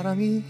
바람이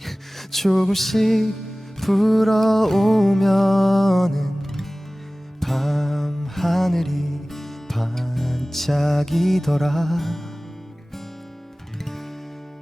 조금씩 불어오면은 밤 하늘이 반짝이더라.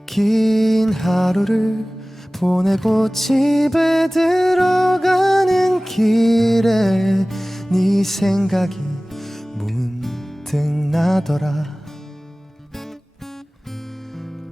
긴 하루를 보내고 집에 들어가는 길에 네 생각이 문득 나더라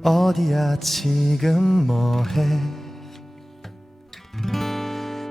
어디야 지금 뭐해?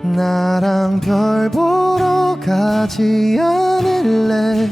나랑 별 보러 가지 않을래?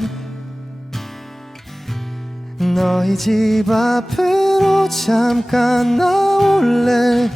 너희 집 앞으로 잠깐 나올래?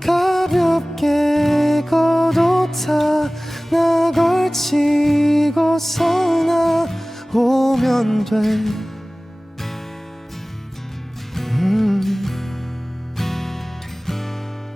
가볍게 걷어타 나 걸치고서 나 오면 돼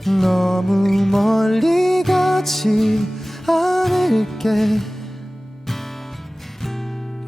너무 멀리 가지 않을게.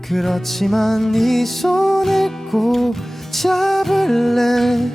그렇지만 네 손을 꼭 잡을래?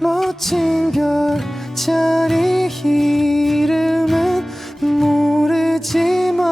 멋진 별자리 이름은 모르지만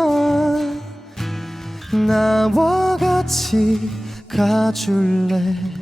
나와 같이 가줄래